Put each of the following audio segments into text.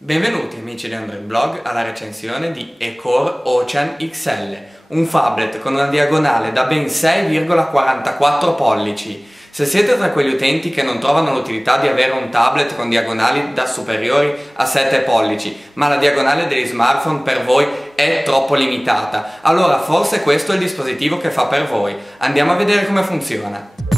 Benvenuti amici di Android Blog alla recensione di Ecore Ocean XL, un phablet con una diagonale da ben 6,44 pollici. Se siete tra quegli utenti che non trovano l'utilità di avere un tablet con diagonali da superiori a 7 pollici, ma la diagonale degli smartphone per voi è troppo limitata, allora forse questo è il dispositivo che fa per voi. Andiamo a vedere come funziona.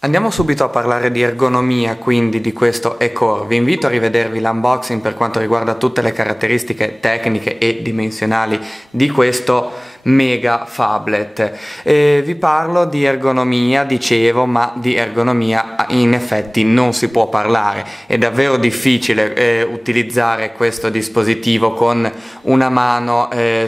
Andiamo subito a parlare di ergonomia quindi di questo E-Core. Vi invito a rivedervi l'unboxing per quanto riguarda tutte le caratteristiche tecniche e dimensionali di questo mega phablet. Eh, vi parlo di ergonomia, dicevo, ma di ergonomia in effetti non si può parlare. È davvero difficile eh, utilizzare questo dispositivo con una mano eh,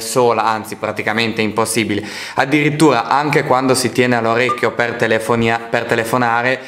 sola, anzi praticamente impossibile. Addirittura anche quando si tiene all'orecchio per, per telefonare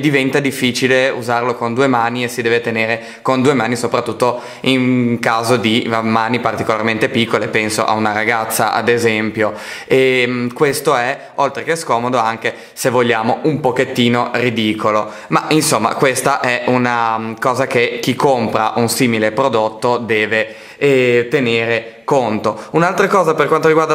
diventa difficile usarlo con due mani e si deve tenere con due mani soprattutto in caso di mani particolarmente piccole, penso a una ragazza ad esempio esempio e mm, questo è oltre che scomodo anche se vogliamo un pochettino ridicolo ma insomma questa è una mm, cosa che chi compra un simile prodotto deve eh, tenere conto. Un'altra cosa per quanto riguarda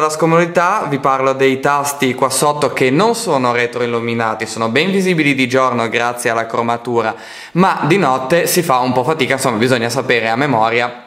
la scomodità, vi parlo dei tasti qua sotto che non sono retroilluminati, sono ben visibili di giorno grazie alla cromatura, ma di notte si fa un po' fatica, insomma bisogna sapere a memoria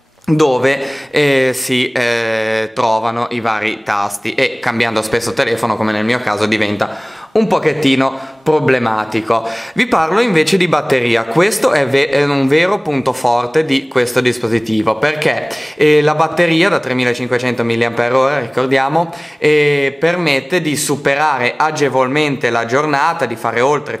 dove eh, si eh, trovano i vari tasti e cambiando spesso telefono come nel mio caso diventa un pochettino problematico. Vi parlo invece di batteria, questo è, ve- è un vero punto forte di questo dispositivo perché eh, la batteria da 3500 mAh, ricordiamo, eh, permette di superare agevolmente la giornata, di fare oltre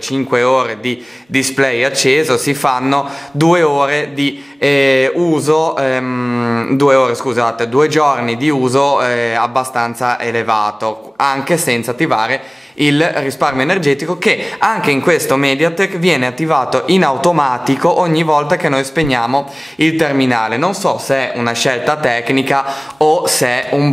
5 ore di display acceso, si fanno 2 ore di eh, uso, ehm, 2 ore scusate, 2 giorni di uso eh, abbastanza elevato, anche senza attivare il risparmio energetico che anche in questo MediaTek viene attivato in automatico ogni volta che noi spegniamo il terminale. Non so se è una scelta tecnica o se è un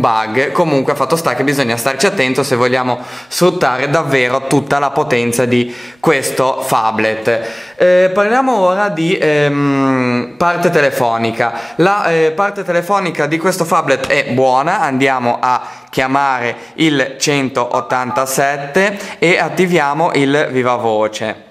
bug, comunque fatto sta che bisogna starci attento se vogliamo sfruttare davvero tutta la potenza di questo phablet. Eh, parliamo ora di ehm, parte telefonica. La eh, parte telefonica di questo phablet è buona, andiamo a chiamare il 187 e attiviamo il viva voce.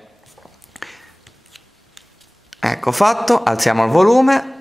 Ecco fatto, alziamo il volume.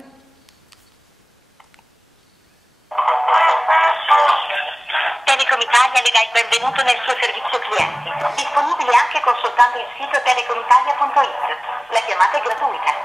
Anche consultando il sito telecomitalia.it. La chiamata è gratuita.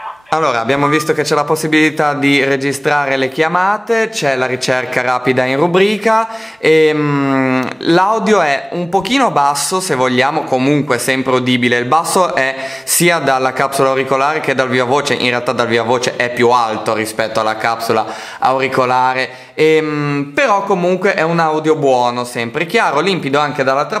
Allora, abbiamo visto che c'è la possibilità di registrare le chiamate, c'è la ricerca rapida in rubrica e um, l'audio è un pochino basso se vogliamo, comunque sempre udibile. Il basso è sia dalla capsula auricolare che dal via voce, in realtà dal via voce è più alto rispetto alla capsula auricolare, e, um, però comunque è un audio buono, sempre chiaro, limpido, anche dall'altra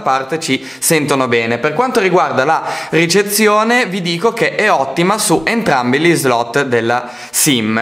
parte ci sentono bene. Per quanto riguarda la ricezione vi dico che è ottima su entrambi gli slot della SIM.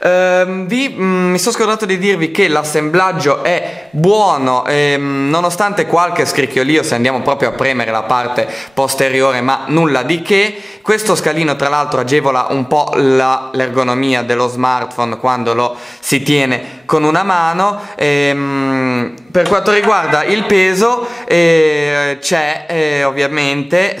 Uh, vi, mh, mm, mi sono scordato di dirvi che l'assemblaggio è buono ehm, nonostante qualche scricchiolio se andiamo proprio a premere la parte posteriore ma nulla di che. Questo scalino tra l'altro agevola un po' l'ergonomia dello smartphone quando lo si tiene con una mano. Ehm, per quanto riguarda il peso eh, c'è eh, ovviamente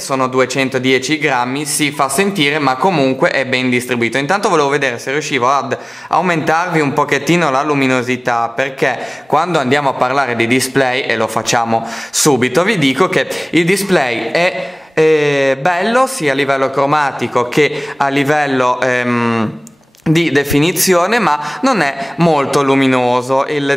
sono 210 grammi si fa sentire ma comunque è ben distribuito. Intanto volevo vedere se riuscivo ad aumentarvi un pochettino la luminosità perché quando andiamo a parlare di display e lo facciamo subito vi dico che il display è eh, bello sia a livello cromatico che a livello ehm, di definizione ma non è molto luminoso. Il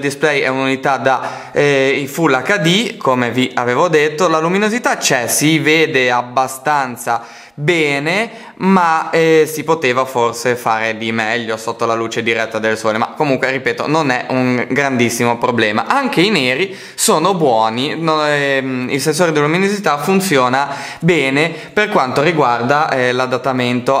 display è un'unità da eh, full HD come vi avevo detto. La luminosità c'è si vede abbastanza bene ma eh, si poteva forse fare di meglio sotto la luce diretta del sole. Ma comunque ripeto non è un grandissimo problema. Anche i neri sono buoni no, eh, il sensore di luminosità funziona bene per quanto riguarda eh, l'adattamento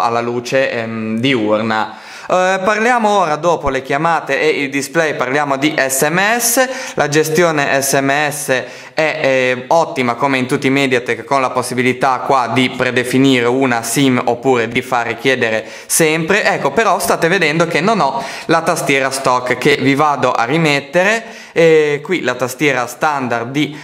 alla luce ehm, diurna Uh, parliamo ora dopo le chiamate e il display, parliamo di sms, la gestione sms è eh, ottima come in tutti i Mediatek con la possibilità qua di predefinire una sim oppure di far richiedere sempre, ecco però state vedendo che non ho la tastiera stock che vi vado a rimettere, e qui la tastiera standard di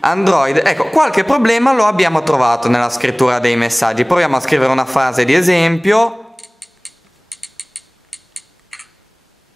Android, ecco qualche problema lo abbiamo trovato nella scrittura dei messaggi, proviamo a scrivere una frase di esempio,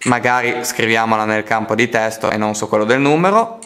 magari scriviamola nel campo di testo e non su quello del numero.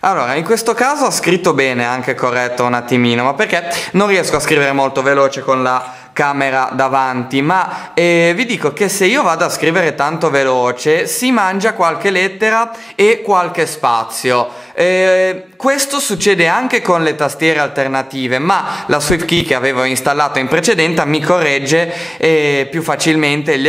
Allora, in questo caso ho scritto bene, anche corretto un attimino, ma perché non riesco a scrivere molto veloce con la camera davanti, ma eh, vi dico che se io vado a scrivere tanto veloce si mangia qualche lettera e qualche spazio. Eh, questo succede anche con le tastiere alternative, ma la SwiftKey che avevo installato in precedenza mi corregge eh, più facilmente gli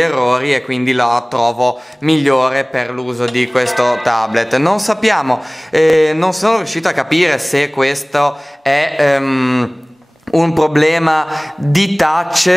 errori e quindi la trovo migliore per l'uso di questo tablet. Non sappiamo, eh, non sono riuscito a capire se questo è... Um, un problema di touch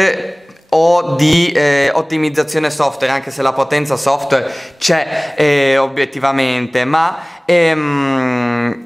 o di eh, ottimizzazione software, anche se la potenza software c'è eh, obiettivamente, ma Ehm,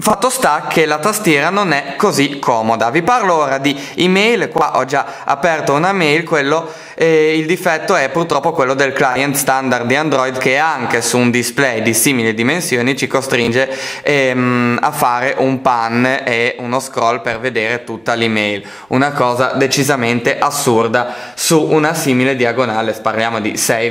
fatto sta che la tastiera non è così comoda. Vi parlo ora di email, qua ho già aperto una mail, quello, eh, il difetto è purtroppo quello del client standard di Android che anche su un display di simili dimensioni ci costringe ehm, a fare un pan e uno scroll per vedere tutta l'email. Una cosa decisamente assurda su una simile diagonale, parliamo di 6,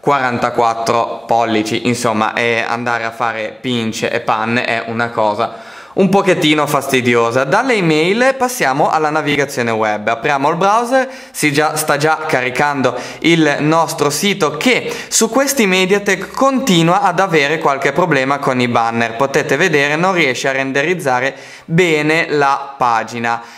44 pollici, insomma, andare a fare pinch e pan è una cosa un pochettino fastidiosa. Dalle email passiamo alla navigazione web. Apriamo il browser, si già, sta già caricando il nostro sito che su questi Mediatek continua ad avere qualche problema con i banner. Potete vedere non riesce a renderizzare bene la pagina.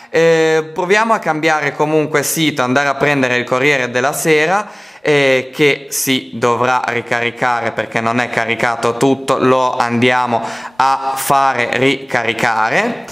Eh, proviamo a cambiare comunque sito, andare a prendere il Corriere della Sera eh, che si dovrà ricaricare perché non è caricato tutto, lo andiamo a fare ricaricare.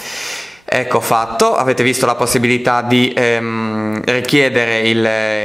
Ecco fatto, avete visto la possibilità di ehm, richiedere il,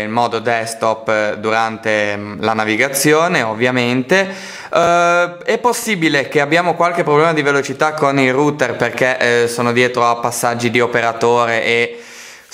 il, modo desktop durante ehm, la navigazione ovviamente. Uh, è possibile che abbiamo qualche problema di velocità con il router perché eh, sono dietro a passaggi di operatore e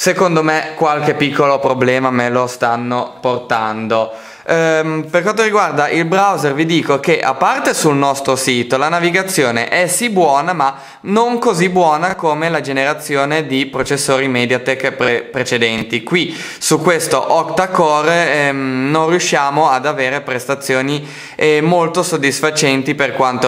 Secondo me qualche piccolo problema me lo stanno portando. Um, per quanto riguarda il browser vi dico che a parte sul nostro sito la navigazione è sì buona ma non così buona come la generazione di processori Mediatek pre- precedenti. Qui su questo octa-core ehm, non riusciamo ad avere prestazioni eh, molto soddisfacenti per quanto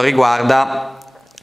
riguarda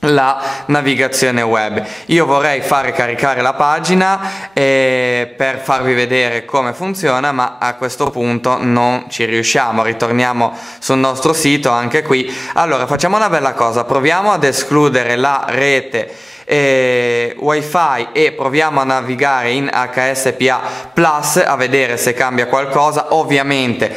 la navigazione web. Io vorrei fare caricare la pagina eh, per farvi vedere come funziona, ma a questo punto non ci riusciamo. Ritorniamo sul nostro sito anche qui. Allora, facciamo una bella cosa, proviamo ad escludere la rete eh, wifi e proviamo a navigare in HSPA Plus a vedere se cambia qualcosa ovviamente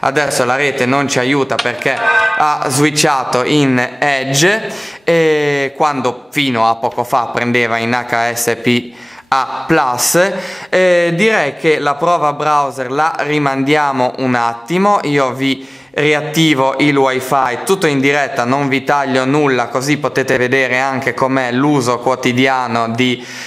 adesso la rete non ci aiuta perché ha switchato in Edge e quando fino a poco fa prendeva in HSPA a Plus eh, direi che la prova browser la rimandiamo un attimo. Io vi riattivo il wifi tutto in diretta non vi taglio nulla così potete vedere anche com'è l'uso quotidiano di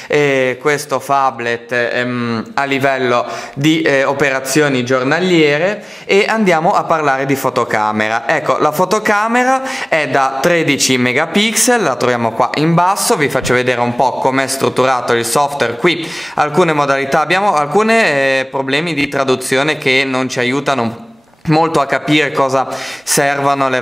eh, questo phablet ehm, a livello di eh, operazioni giornaliere. E andiamo a parlare di fotocamera. Ecco la fotocamera è da 13 megapixel la troviamo qua in basso vi faccio vedere un po' com'è strutturato il software. Qui alcune modalità abbiamo alcuni eh, problemi di traduzione che non ci aiutano molto a capire cosa servono le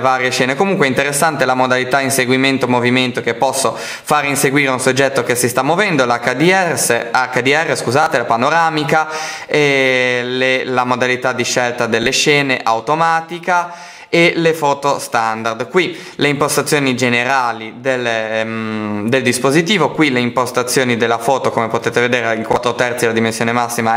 varie scene. Comunque è interessante la modalità inseguimento movimento che posso fare inseguire un soggetto che si sta muovendo, l'HDR, HDR scusate, la panoramica, le, la modalità di scelta delle scene automatica e le foto standard. Qui le impostazioni generali del, um, del, dispositivo, qui le impostazioni della foto come potete vedere in 4 terzi la dimensione massima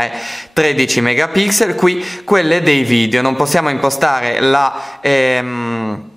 è 13 megapixel, qui quelle dei video, non possiamo impostare la... Um,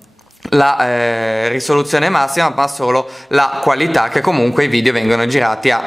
la eh, risoluzione massima ma solo la qualità che comunque i video vengono girati a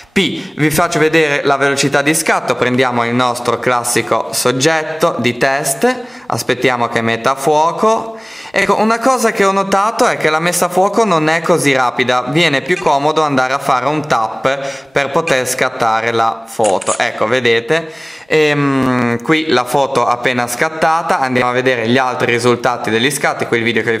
1080p vi faccio vedere la velocità di scatto. Prendiamo il nostro classico soggetto di test. Aspettiamo che metta a fuoco. Ecco una cosa che ho notato è che la messa a fuoco non è così rapida. Viene più comodo andare a fare un tap per poter scattare la foto. Ecco vedete? E, um, qui la foto appena scattata. Andiamo a vedere gli altri risultati degli scatti quel video che vi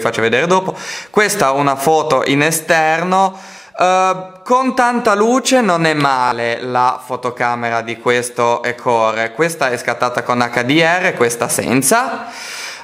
faccio vedere dopo. Questa è una foto in esterno uh, con tanta luce non è male la fotocamera di questo Ecore. Questa è scattata con HDR questa senza.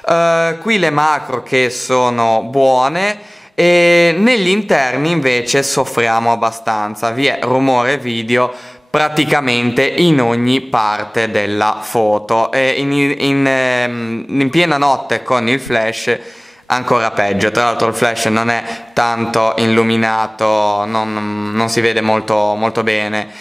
Uh, qui le macro che sono buone e negli interni invece soffriamo abbastanza. Vi è rumore video praticamente in ogni parte della foto. E in, in, ehm, in, piena notte con il flash ancora peggio. Tra l'altro il flash non è tanto illuminato non, non si vede molto, molto bene.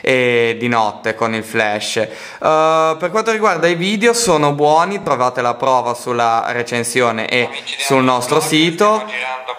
E di notte con il flash. Uh, per quanto riguarda i video sono buoni. Trovate la prova sulla recensione e sul nostro sito.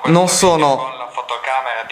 non sono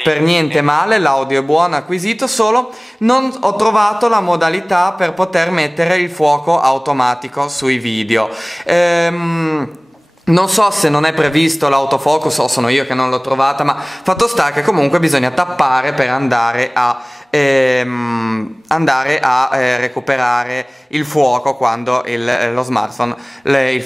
per niente male, l'audio è buono, acquisito, solo non ho trovato la modalità per poter mettere il fuoco automatico sui video. Ehm, non so se non è previsto l'autofocus o sono io che non l'ho trovata, ma fatto sta che comunque bisogna tappare per andare a ehm, andare a eh, recuperare il fuoco quando il, eh, lo smartphone, le, il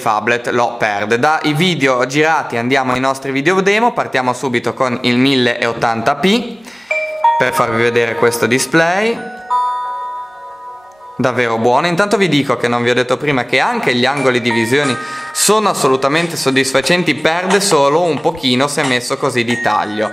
tablet lo perde. Dai video girati andiamo ai nostri video demo, partiamo subito con il 1080p per farvi vedere questo display davvero buono. Intanto vi dico che non vi ho detto prima che anche gli angoli di visione sono assolutamente soddisfacenti, perde solo un pochino se messo così di taglio.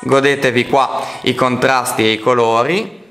Godetevi qua i contrasti e i colori.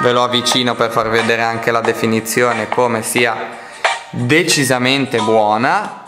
Ve lo avvicino per far vedere anche la definizione come sia decisamente buona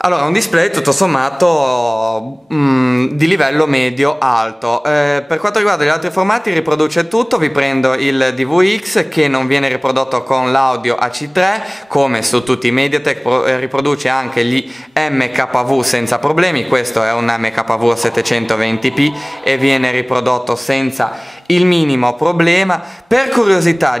allora, un display tutto sommato mm, di livello medio-alto. Eh, per quanto riguarda gli altri formati riproduce tutto, vi prendo il DVX che non viene riprodotto con l'audio AC3 come su tutti i Mediatek, eh, riproduce anche gli MKV senza problemi, questo è un MKV 720p e viene riprodotto senza il minimo problema. Per curiosità,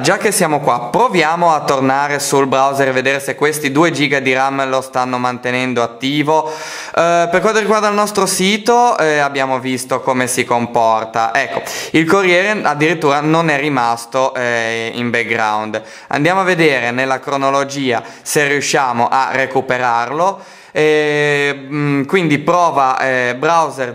già che siamo qua, proviamo a tornare sul browser e vedere se questi 2 GB di RAM lo stanno mantenendo attivo. Eh, per quanto riguarda il nostro sito, eh, abbiamo visto come si comporta. Ecco, il Corriere addirittura non è rimasto eh, in background. Andiamo a vedere nella cronologia se riusciamo a recuperarlo. E, mm, quindi prova eh, browser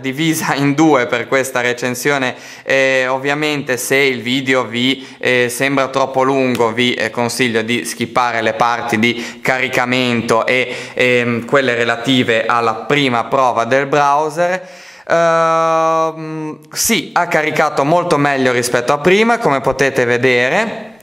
divisa in due per questa recensione. E ovviamente se il video vi eh, sembra troppo lungo vi eh, consiglio di skippare le parti di caricamento e ehm, quelle relative alla prima prova del browser. Uh, sì ha caricato molto meglio rispetto a prima come potete vedere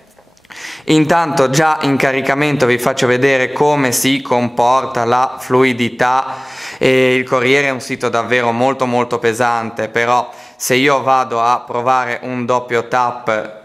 Intanto già in caricamento vi faccio vedere come si comporta la fluidità. E il Corriere è un sito davvero molto molto pesante, però se io vado a provare un doppio tap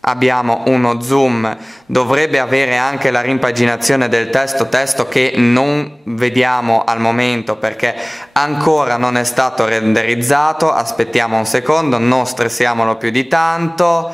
abbiamo uno zoom, dovrebbe avere anche la rimpaginazione del testo, testo che non vediamo al momento perché ancora non è stato renderizzato, aspettiamo un secondo, non stressiamolo più di tanto.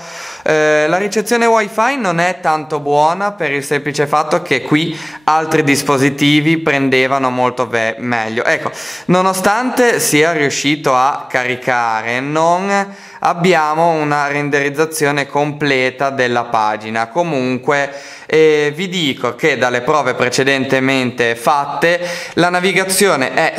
Eh, la ricezione wifi non è tanto buona per il semplice fatto che qui altri dispositivi prendevano molto ve- meglio. Ecco, nonostante sia riuscito a caricare, non abbiamo una renderizzazione completa della pagina. Comunque eh, vi dico che dalle prove precedentemente fatte la navigazione è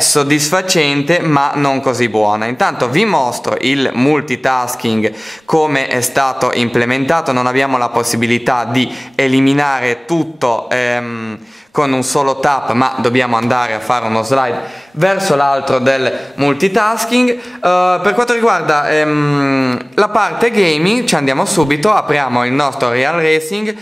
soddisfacente ma non così buona. Intanto vi mostro il multitasking come è stato implementato, non abbiamo la possibilità di eliminare tutto ehm, con un solo tap ma dobbiamo andare a fare uno slide verso l'altro del multitasking. Uh, per quanto riguarda ehm, la parte gaming ci andiamo subito apriamo il nostro Real Racing.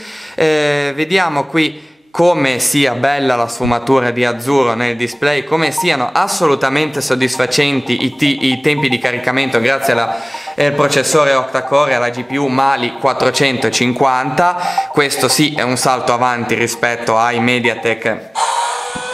Eh, vediamo qui come sia bella la sfumatura di azzurro nel display, come siano assolutamente soddisfacenti i, i tempi di caricamento grazie al eh, processore octa-core alla GPU Mali 450, questo sì è un salto avanti rispetto ai MediaTek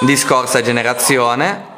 di scorsa generazione.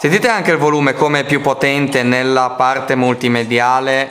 Sentite anche il volume come è più potente nella parte multimediale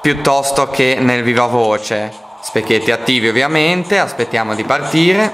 piuttosto che nel viva voce. Specchietti attivi ovviamente aspettiamo di partire.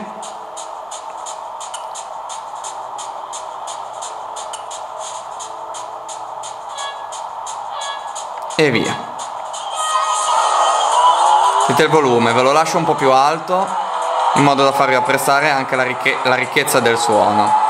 E via. Sentite il volume ve lo lascio un po' più alto in modo da farvi apprezzare anche la, ricche- la ricchezza del suono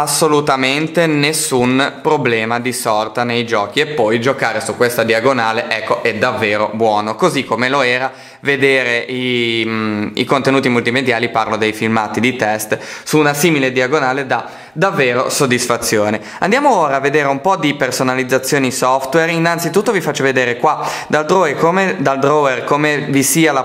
assolutamente nessun problema di sorta nei giochi. E poi giocare su questa diagonale ecco è davvero buono così come lo era vedere i, mm, i contenuti multimediali parlo dei filmati di test su una simile diagonale da davvero soddisfazione. Andiamo ora a vedere un po' di personalizzazioni software. Innanzitutto vi faccio vedere qua dal drawer come, dal drawer come vi sia la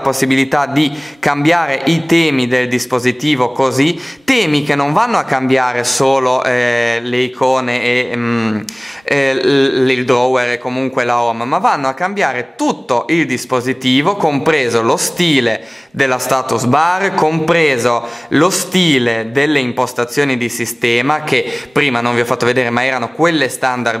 possibilità di cambiare i temi del dispositivo così temi che non vanno a cambiare solo eh, le icone e mm, eh, il drawer e comunque la home, ma vanno a cambiare tutto il dispositivo, compreso lo stile della status bar, compreso lo stile delle impostazioni di sistema che prima non vi ho fatto vedere, ma erano quelle standard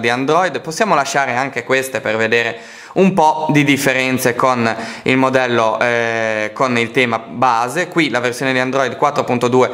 di Android. Possiamo lasciare anche queste per vedere un po' di differenze con il modello eh, con il tema base. Qui la versione di Android 4.2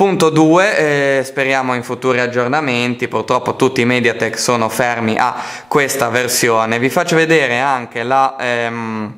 Punto 2, eh, speriamo in futuri aggiornamenti, purtroppo tutti i Mediatek sono fermi a questa versione. Vi faccio vedere anche la... Ehm,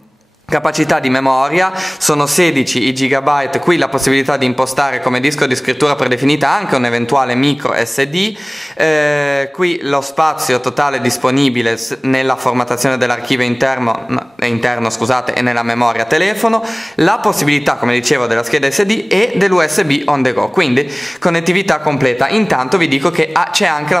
Capacità di memoria sono 16 i GB, qui la possibilità di impostare come disco di scrittura predefinita anche un eventuale micro SD, eh, qui lo spazio totale disponibile nella formattazione dell'archivio interno, interno scusate, e nella memoria telefono, la possibilità come dicevo della scheda SD e dell'USB on the go, quindi connettività completa. Intanto vi dico che c'è anche la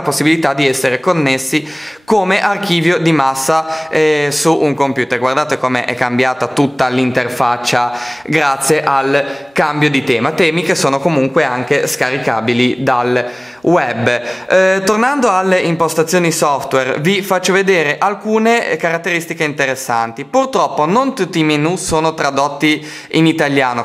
possibilità di essere connessi come archivio di massa eh, su un computer, guardate come è cambiato cambiata tutta l'interfaccia grazie al cambio di tema, temi che sono comunque anche scaricabili dal web. Eh, tornando alle impostazioni software, vi faccio vedere alcune caratteristiche interessanti. Purtroppo non tutti i menu sono tradotti in italiano,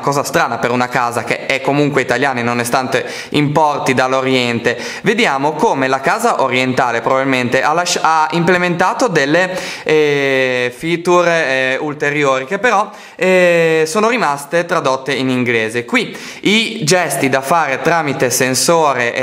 cosa strana per una casa che è comunque italiana nonostante importi dall'Oriente. Vediamo come la casa orientale probabilmente ha, ha implementato delle eh, feature eh, ulteriori che però eh, sono rimaste tradotte in inglese. Qui i gesti da fare tramite sensore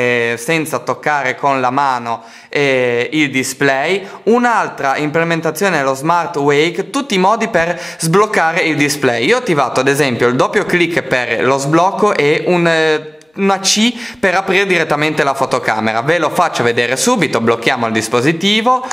senza toccare con la mano eh, il display, un'altra implementazione è lo Smart Wake, tutti i modi per sbloccare il display. Io ho attivato ad esempio il doppio clic per lo sblocco e un eh, una C per aprire direttamente la fotocamera. Ve lo faccio vedere subito, blocchiamo il dispositivo,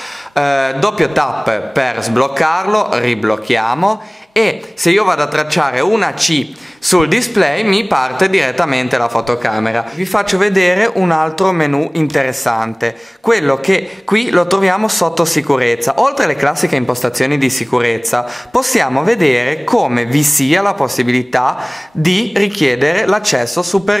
eh, doppio tap per sbloccarlo, riblocchiamo e se io vado a tracciare una C sul display mi parte direttamente la fotocamera. Vi faccio vedere un altro menu interessante, quello che qui lo troviamo sotto sicurezza. Oltre alle classiche impostazioni di sicurezza, possiamo vedere come vi sia la possibilità di richiedere l'accesso super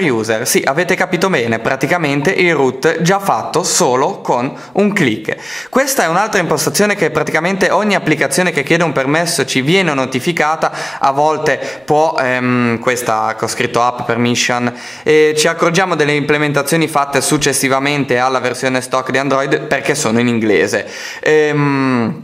user. Sì, avete capito bene, praticamente il root già fatto solo con un clic. Questa è un'altra impostazione che praticamente ogni applicazione che chiede un permesso ci viene notificata, a volte può ehm, questa che ho scritto app permission e ci accorgiamo delle implementazioni fatte successivamente alla versione stock di Android perché sono in inglese. Ehm,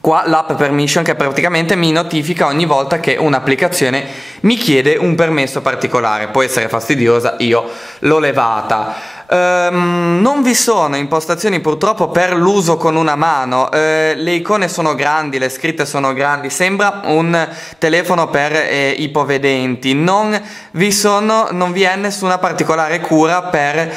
qua l'app permission che praticamente mi notifica ogni volta che un'applicazione mi chiede un permesso particolare, può essere fastidiosa, io l'ho levata. Um, non vi sono impostazioni purtroppo per l'uso con una mano, uh, le icone sono grandi, le scritte sono grandi, sembra un telefono per eh, ipovedenti, non vi, sono, non vi è nessuna particolare cura per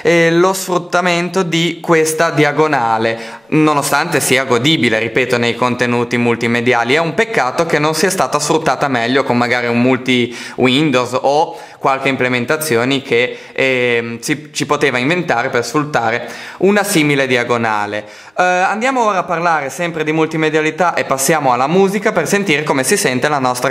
eh, lo sfruttamento di questa diagonale, nonostante sia godibile, ripeto, nei contenuti multimediali. È un peccato che non sia stata sfruttata meglio con magari un multi Windows o qualche implementazione che eh, ci, ci, poteva inventare per sfruttare una simile diagonale. Eh, andiamo ora a parlare sempre di multimedialità e passiamo alla musica per sentire come si sente la nostra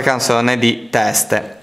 canzone di teste.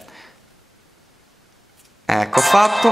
Ecco fatto,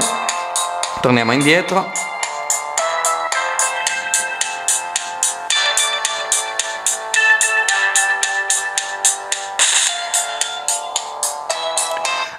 torniamo indietro.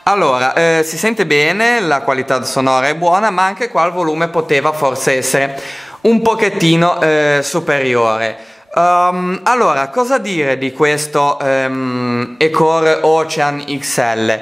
Allora, eh, si sente bene, la qualità sonora è buona, ma anche qua il volume poteva forse essere un pochettino eh, superiore. Um, allora, cosa dire di questo um, Ecore Ocean XL?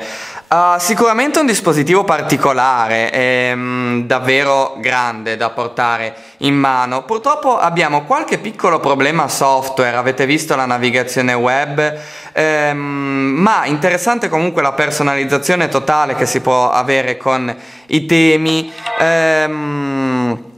Uh, sicuramente un dispositivo particolare, ehm, davvero grande da portare in mano. Purtroppo abbiamo qualche piccolo problema software, avete visto la navigazione web, ehm, ma interessante comunque la personalizzazione totale che si può avere con i temi. Ehm,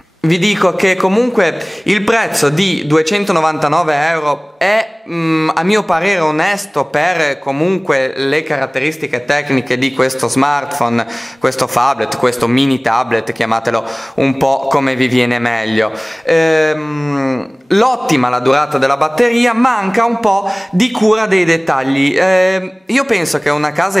vi dico che comunque il prezzo di 299 euro è mh, mm, a mio parere onesto per comunque le caratteristiche tecniche di questo smartphone, questo tablet, questo mini tablet, chiamatelo un po' come vi viene meglio. Ehm, l'ottima la durata della batteria, manca un po' di cura dei dettagli. Ehm, io penso che una casa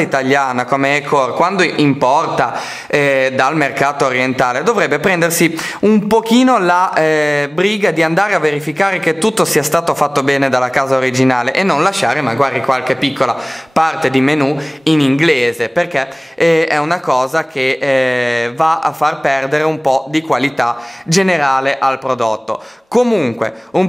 italiana come Ecor, quando importa eh, dal mercato orientale, dovrebbe prendersi un pochino la eh, briga di andare a verificare che tutto sia stato fatto bene viene dalla casa originale e non lasciare magari qualche piccola parte di menu in inglese perché eh, è una cosa che eh, va a far perdere un po' di qualità generale al prodotto. Comunque, un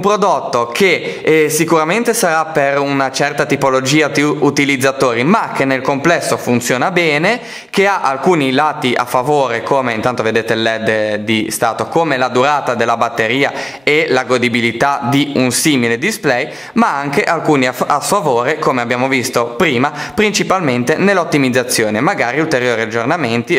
prodotto che eh, sicuramente sarà per una certa tipologia di utilizzatori, ma che nel complesso funziona bene, che ha alcuni lati a favore, come intanto vedete il LED di stato, come la durata della batteria e la godibilità di un simile display, ma anche alcuni a, a favore, come abbiamo visto prima, principalmente nell'ottimizzazione. Magari ulteriori aggiornamenti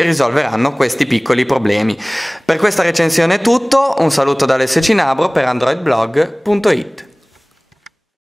risolveranno questi piccoli problemi. Per questa recensione è tutto, un saluto da Alessio Cinabro per androidblog.it.